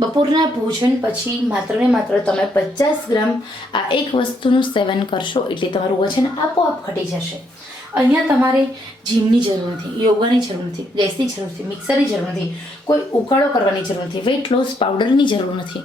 બપોરના ભોજન પછી માત્ર ને માત્ર તમે પચાસ ગ્રામ આ એક વસ્તુનું સેવન કરશો એટલે તમારું વજન આપોઆપ ઘટી જશે. અહીંયા તમારે જીમની જરૂર નથી, યોગાની જરૂર નથી, ગેસની જરૂર નથી, મિક્સરની જરૂર નથી, કોઈ ઉકાળો કરવાની જરૂર નથી વેઇટ લોસ પાવડરની જરૂર નથી,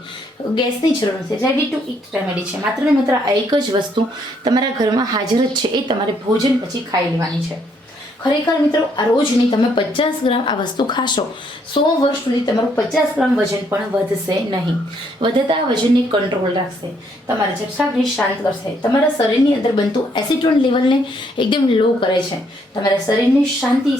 ગેસની જરૂર નથી. રેડી ટુ ઇટ રેમેડી છે. માત્ર ને માત્ર આ એક જ વસ્તુ તમારા ઘરમાં હાજર જ છે, એ તમારે ભોજન પછી ખાઈ લેવાની છે. ખરેખર મિત્રો, આ રોજની તમે પચાસ ગ્રામ આ વસ્તુ ખાશો. સો વર્ષ સુધી તમારું પચાસ ગ્રામ વજન પણ વધશે નહીં. વધતા વજનને કંટ્રોલ રાખશે. તમારા જઠરાગ્નિ શાંત કરશે. તમારા શરીરની અંદર બનતું એસિટોન લેવલને એકદમ લો કરે છે. તમારા શરીરને શાંતિ,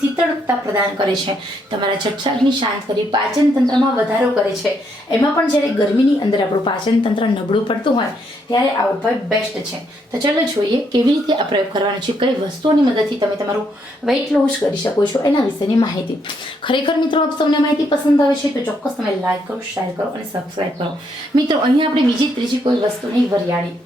શીતળતા પ્રદાન કરે છે. તમારા જઠરાગ્નિ શાંત કરી પાચન તંત્રમાં વધારો કરે છે. એમાં પણ જ્યારે ગરમીની અંદર આપણું પાચન તંત્ર નબળું પડતું હોય, ત્યારે આ ઉપાય બેસ્ટ છે. તો ચાલો જોઈએ કેવી રીતે આ પ્રયોગ કરવાનો છે, કઈ વસ્તુઓની મદદથી તમે તમારું વેઇટ લોસ કરી શકો છો એના વિશેની માહિતી. ખરેખર મિત્રો, આપ સૌને માહિતી પસંદ આવે છે તો ચોક્કસ તમે લાઈક કરો શેર કરો અને સબસ્ક્રાઈબ કરો. મિત્રો અહીંયા આપણે બીજી ત્રીજી કોઈ વસ્તુ નહીં વરિયાળી.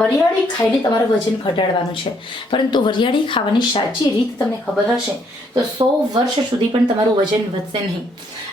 વરિયાળી ખાઈને તમારું વજન ઘટાડવાનું છે. પરંતુ વરિયાળી ખાવાની સાચી રીત તમને ખબર હશે તો સો વર્ષ સુધી પણ તમારું વજન વધશે નહીં.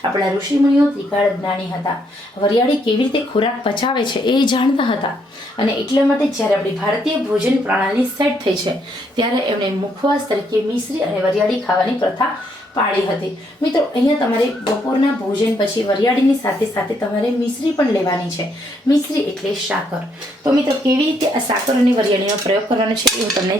આપણા ઋષિમુનિઓ ત્રિકાળ જ્ઞાની હતા. વરિયાળી કેવી રીતે ખોરાક પચાવે છે એ જાણતા હતા. અને એટલા માટે જ્યારે આપણી ભારતીય ભોજન પ્રણાલી સેટ થઈ છે, ત્યારે એમણે મુખવાસ તરીકે મિશ્રી અને વરિયાળી ખાવાની પ્રથા પાડી હતી. મિત્રો, અહીંયા તમારે બપોરના ભોજન પછી વરિયાળીની સાથે સાથે તમારે મિશ્રી પણ લેવાની છે. મિશ્રી એટલે સાકર. તો મિત્રો, કેવી રીતે આ સાકર અને વરિયાળીનો પ્રયોગ કરવાનો છે એ હું તમને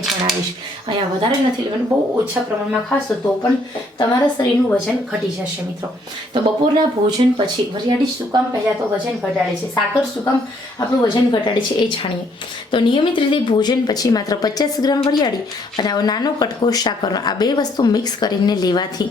જણાવીશ. અહીંયા વધારે નથી લેવાનું, બહુ ઓછા પ્રમાણમાં ખાશો તો પણ તમારા શરીરનું વજન ઘટી જશે, મિત્રો. તો બપોરના ભોજન પછી વરિયાળી સુકામ કામ પહેલાં તો વજન ઘટાડે છે. સાકર સુકામ આપણું વજન ઘટાડે છે એ જાણીએ. તો નિયમિત રીતે ભોજન પછી માત્ર પચાસ ગ્રામ વરિયાળી અને નાનો કટકો સાકરનો આ બે વસ્તુ મિક્સ કરીને લેવાથી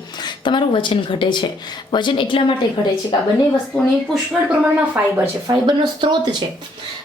તમારું વજન ઘટે છે. વજન એટલા માટે ઘટે છે કે આ બંને વસ્તુઓને પુષ્કળ પ્રમાણમાં ફાઇબર છે. ફાઇબરનો સ્ત્રોત છે.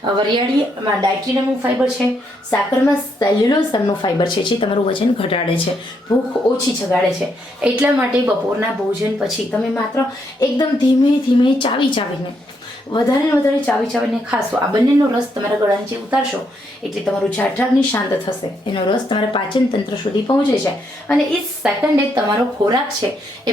વરિયાળીમાં ડાયટ્રીનમનું ફાઇબર છે. સાકરમાં સેલ્યુલોઝ નામનું ફાઇબર છે. જે તમારું વજન ઘટાડે છે. ભૂખ ઓછી જગાડે છે. એટલા માટે બપોરના ભોજન પછી તમે માત્ર એકદમ ધીમે ધીમે ચાવી ચાવીને વધારે ને વધારે ચાવી ચાવીને ખાશો. આ બંનેનો રસ તમારા ગળા નીચે ઉતારશો. એટલે તમારું જાઠરાગ્નિ શાંત થશે. એનો રસ તમારા પાચન તંત્ર સુધી પહોંચે છે. અને એ સેકન્ડે તમારો ખોરાક છે એ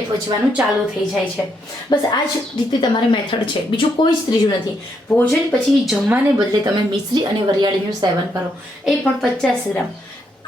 પચવાનું ચાલુ થઈ જાય છે. બસ આ જ રીતે તમારી મેથડ છે. બીજું કોઈ જ ત્રીજું નથી. ભોજન પછી જમવાને બદલે તમે મિશ્રી અને વરિયાળીનું સેવન કરો. એ પણ પચાસ ગ્રામ.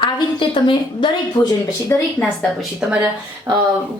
આવી રીતે તમે દરેક ભોજન પછી, દરેક નાસ્તા પછી તમારા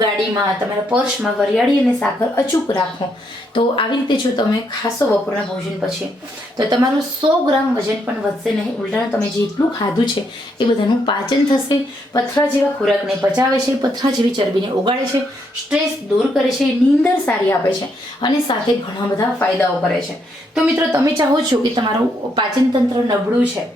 ગાડીમાં, તમારા પર્સમાં વરિયાળી અને સાકર અચૂક રાખો. તો આવી રીતે જો તમે ખાસો બપોરના ભોજન પછી, તો તમારું સો ગ્રામ વજન પણ વધશે નહીં. ઉલટાનું તમે જેટલું ખાધું છે, એ બધાનું પાચન થશે. પથરા જેવા ખોરાકને પચાવે છે, પથરા જેવી ચરબીને ઓગાળે છે, સ્ટ્રેસ દૂર કરે છે, નીંદર સારી આપે છે અને સાથે ઘણા બધા ફાયદાઓ કરે છે. તો મિત્રો, તમે ચાહો છો કે તમારું પાચન તંત્ર નબળું છે,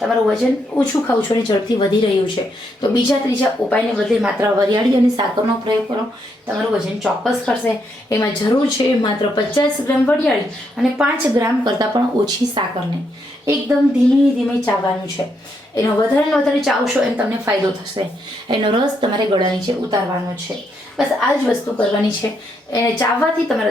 તમારું વજન ઓછું ખાવ છો અને ઝડપથી વધી રહ્યું છે. તો બીજા ત્રીજા ઉપાયને બદલે માત્ર વરિયાળી અને સાકરનો પ્રયોગ કરો. તમારું વજન ચોક્કસ કરશે એમાં જરૂર છે માત્ર પચાસ ગ્રામ વરિયાળી અને પાંચ ગ્રામ કરતાં પણ ઓછી સાકરને. એકદમ ધીમે ધીમે ચાવવાનું છે. એનો વધારે ને વધારે ચાવશો એમ તમને ફાયદો થશે. એનો રસ તમારે ગળા નીચે ઉતારવાનો છે. બસ આ જ વસ્તુ કરવાની છે. એને ચાવવાથી તમારા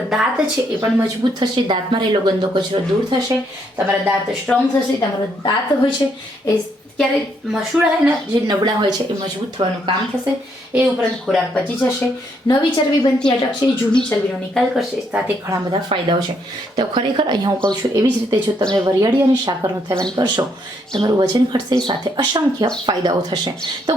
દાંત છે એ પણ મજબૂત થશે. દાંતમાં રહેલો ગંદો કચરો દૂર થશે. તમારા દાંત સ્ટ્રોંગ થશે. તમારો દાંત હોય છે એ ક્યારે મસૂડાના જે નબળા હોય છે એ મજબૂત થવાનું કામ થશે. એ ઉપરાંત ખોરાક પચી જશે. નવી ચરબી બનતી અટકશે, જૂની ચરબીનો નિકાલ કરશે, સાથે ઘણા બધા ફાયદાઓ છે. તો ખરેખર અહીંયા હું કહું છું, એવી જ રીતે જો તમે વરિયાળી અને સાકરનું સેવન કરશો, તમારું વજન ઘટશે, સાથે અસંખ્ય ફાયદાઓ થશે. તો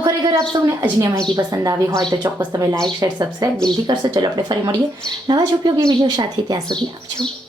ખરેખર આપ સૌને આજની માહિતી પસંદ આવી હોય તો ચોક્કસ તમે લાઇક શેર સબસ્ક્રાઈબ દિલથી કરશો. ચલો, આપણે ફરી મળીએ. નવા જ ઉપયોગી વીડિયો સાથે ત્યાં સુધી આવજો.